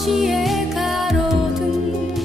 도시의 가로등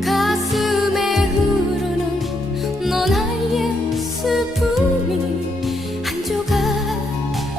가슴에 흐르는 너 나의 슬픔이 한 조각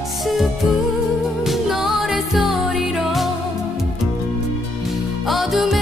슬픔 노래소리로 어둠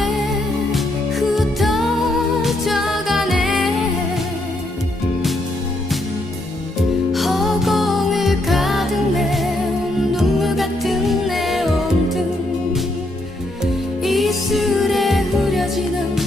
술에 흐려지는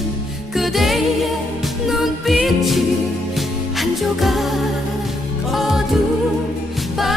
그대의 눈빛이 한 조각.